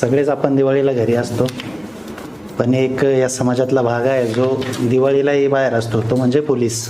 सगळेच आपण दिवाळीला घरी असतो. पण एक या समाजातला भाग आहे जो दिवाळीलाही बाहेर असतो तो म्हणजे पोलीस.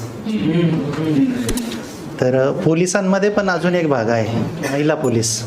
तर पोलिसांमध्ये पण अजून एक भाग आहे महिला पोलीस.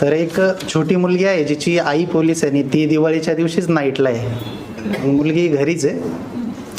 तर एक छोटी मुलगी आहे जिची आई पोलीस आहे आणि ती दिवाळीच्या दिवशीच नाईटला आहे. मुलगी घरीच आहे.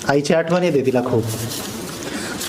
आईची आठवण येते तिला खूप.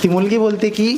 ती मुलगी बोलते की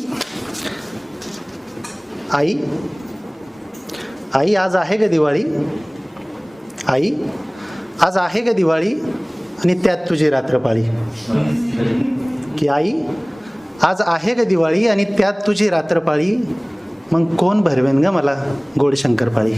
आई आई आज आहे का दिवाळी? आई आज आहे का दिवाळी? आणि त्यात तुझी रात्रपाळी. की आई आज आहे का दिवाळी आणि त्यात तुझी रात्रपाळी? मग कोण भरवेन ग मला गोड शंकरपाळी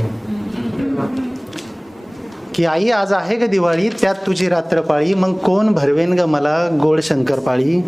की आई आज आहे का दिवाळी? त्यात तुझी रात्रपाळी. मग कोण भरवेन ग मला गोड शंकरपाळी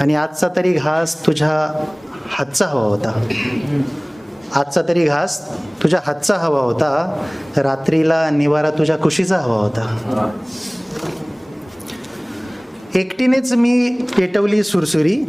आणि आजचा तरी घास तुझ्या हातचा हवा होता. आजचा तरी घास तुझ्या हातचा हवा होता. रात्रीला निवारा तुझ्या खुशीचा हवा होता. एकटीनेच मी पेटवली सुरसुरी.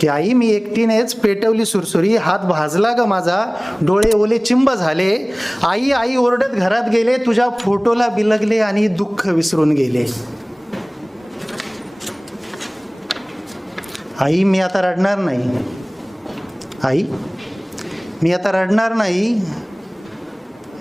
की आई मी एकटीनेच पेटवली सुरसुरी. हात भाजला ग माझा. डोळे ओले चिंब झाले. आई आई ओरडत घरात गेले. तुझ्या फोटोला बिलगले आणि दुःख विसरून गेले. आई मी आता रडणार नाही. आई मी आता रडणार नाही.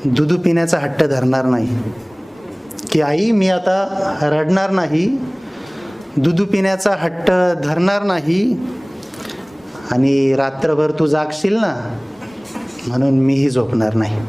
दुधू पिण्याचा हट्ट धरणार नाही. की आई मी आता रडणार नाही. दुधू पिण्याचा हट्ट धरणार नाही. आणि रात्रभर तू जागशील ना म्हणून मीही झोपणार नाही.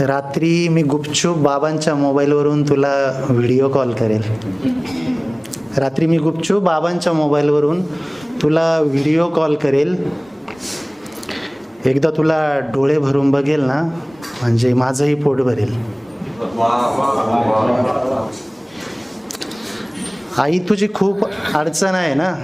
रात्री मी गुपचूप बाबांच्या मोबाईलवरून तुला व्हिडिओ कॉल करेल. रात्री मी गुपचूप बाबांच्या मोबाईलवरून तुला व्हिडिओ कॉल करेल. एकदा तुला डोळे भरून बघेल ना म्हणजे माझंही पोट भरेल. आई तुझी खूप अडचण आहे ना?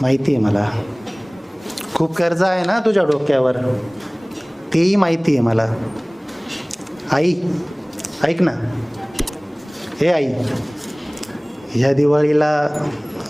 माहिती आहे मला. खूप कर्ज आहे ना तुझ्या डोक्यावर? तेही माहिती आहे मला. आई ऐक ना. हे आई ह्या दिवाळीला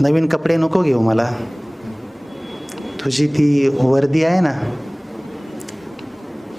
नवीन कपडे नको घेऊ मला. तुझी ती वर्दी आहे ना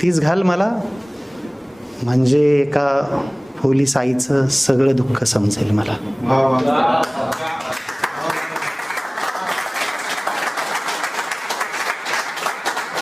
तीच घाल मला. म्हणजे एका पोलीस आईचं सगळं दुःख समजेल मला.